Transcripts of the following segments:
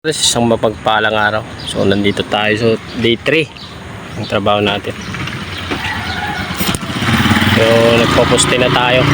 Isang mapagpalang araw. So, nandito tayo sa day 3 ng trabaho natin. So, nagpo-poste na tayo.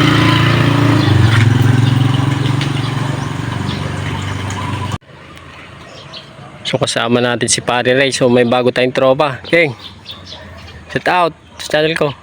So, kasama natin si Pare Ray. So, may bago tayong tropa. King, set out sa channel ko.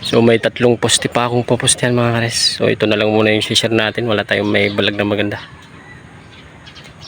So, may tatlong poste pa akong popostehan mga kares. So, ito na lang muna yung share natin. Wala tayong may balag na maganda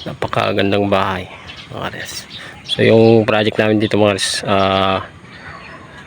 napakagandang bahay mga res. So yung project namin dito mga res ah,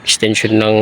extension ng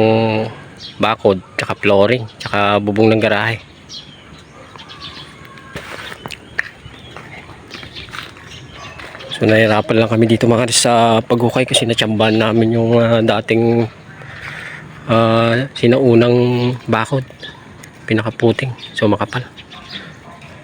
bakod tsaka flooring tsaka bubong ng garahe. So nahirapan lang kami dito mga res sa paghukay kasi natsambahan namin yung ah, dating ah, sinaunang bakod. Pinakaputing. So makapal.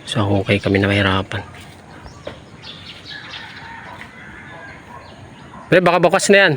So hukay kami na mahirapan Pre, baka bukas na yan.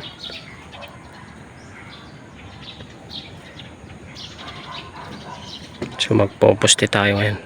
So magpo-poste tayo ngayon.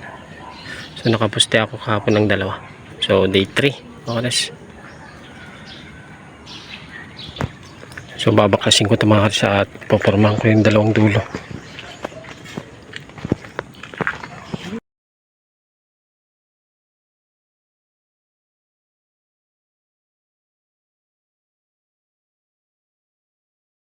So nakaposte ako kahapon ng dalawa. So day 3. Oras. So babakasin ko ito mga karsa at popormahan ko yung dalawang dulo.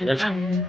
Isang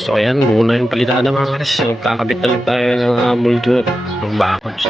So ayan, muna yung palitaan ng mga kares. So, kakabit na lang tayo ng uh, moldura ng bakod. So,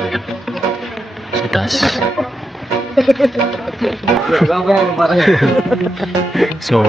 sa taas. so,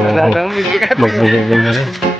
magbubong na rin.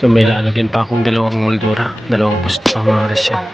So may lalagyan pa akong dalawang moldura, dalawang post pa mga kares yan.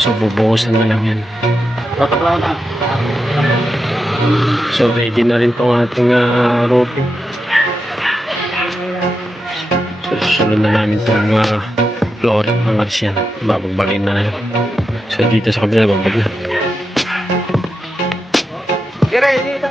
So bubuhusan na lang yan. So ready na rin tong ating uh, roofing. So susunod na namin itong uh, flooring mga aris yan. Babagbagin na yun. So dito sa kabila babag na.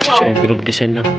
So group design lang.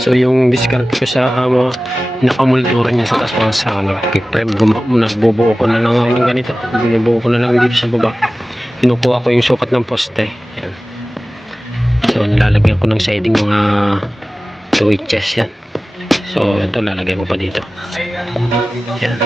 So yung discard ko sa uh, mga nakamuldura niya sa taas mga sa ano, frame, nagbubuo ko na lang ng ganito. Binubuo ko na lang dito sa baba. Kinukuha ko yung sukat ng poste. Yan. So nilalagyan ko ng siding mga 2 inches yan. So ito lalagyan ko pa dito. Yan.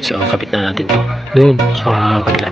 So kapit na natin to. Doon sa kabila.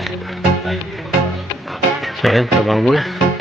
So yan, tabang muna.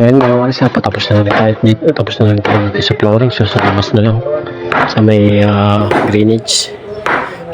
Ayan, mga walis na patapos na rin tayo dito. Tapos na rin tayo dito sa flooring. So, sa labas na lang. Sa may ah, drainage.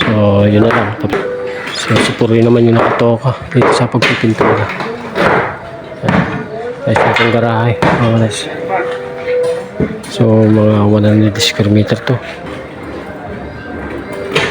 So, yun na lang. So, si Puri naman yung nakatoka dito sa pagpipintura. Ayos na itong garahe. Mga walis. So, mga 100 square meter to.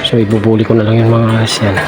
So, ibubuli ko na lang yung mga aras yan.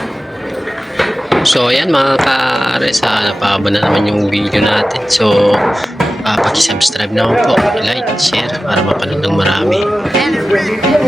So, ayan mga ka-ares, ah, napahaba na naman yung video natin. So, uh, paki-subscribe naman po, like, share para mapanood ng marami.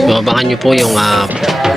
So, abangan nyo po yung ah,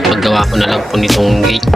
paggawa ko na lang po nitong gate.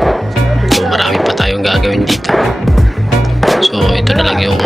So, marami pa tayong gagawin dito. So, ito na lang yung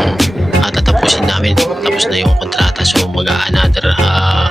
uh, tatapusin namin. Tapos na yung kontrata. So, mag-another uh,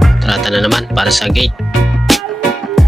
kontrata na naman para sa gate.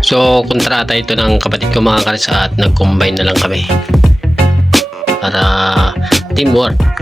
So, kontrata ito ng kapatid ko mga kalsa at nag-combine na lang kami. Para teamwork.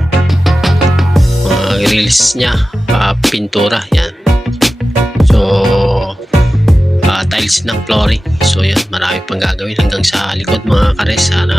Mga release niya, ah, pintura, yan. So, ah, tiles ng flooring. So, yan, marami pang gagawin hanggang sa likod mga kares. Sana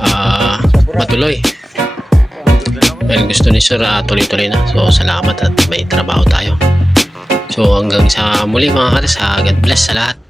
ah, matuloy. Dahil gusto ni Sir ah, tuloy-tuloy na. So, salamat at may trabaho tayo. So, hanggang sa muli mga kares, ah, God bless sa lahat.